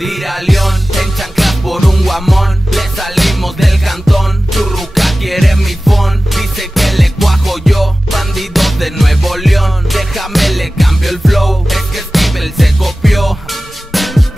Tira león, en chanclas por un guamón. Le salimos del cantón. Churruca quiere mi phone. Dice que le cuajo yo Bandidos de Nuevo León. Déjame le cambio el flow. Es que Steve se copió.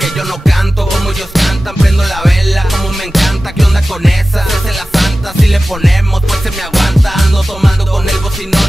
Que yo no canto como ellos cantan. Prendo la vela como me encanta. ¿Qué onda con esa? Se la santa Si le ponemos pues se me aguanta. Ando tomando con el bocinón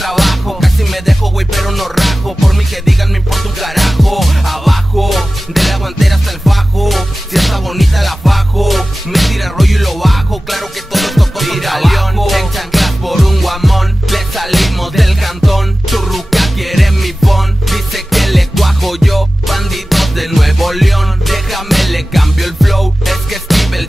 trabajo. Casi me dejo güey pero no rajo. Por mí que digan me importa un carajo. Abajo, de la guantera hasta el fajo. Si está bonita la fajo. Me tira rollo y lo bajo. Claro que todo esto con Tira león, en chanclas por un guamón. Le salimos del cantón. Churruca quiere mi phone. Dice que le cuajo yo Bandidos de Nuevo León. Déjame le cambio el flow. Es que Steve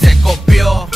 se copió.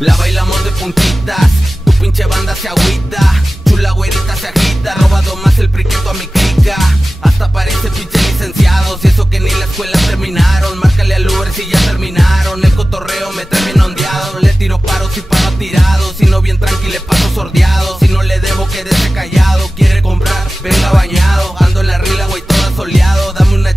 La bailamos de puntitas, tu pinche banda se agüita la güerita se agita Robado más el priquito a mi clica. Hasta parece pinche licenciados Y eso que ni la escuela terminaron. Márcale al Uber si ya terminaron El cotorreo me trae bien ondeado. Le tiro paros y paro tirado Si no bien tranqui le paso sordeado. Si no le debo quédese callado Quiere comprar, venga bañado. Ando en la rila güey toda soleado Dame una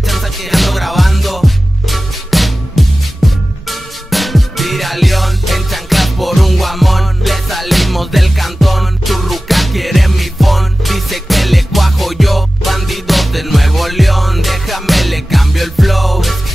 chance que ando grabando. Tira león, enchanclas por un guamón Le salimos del cantón. cambio el flow.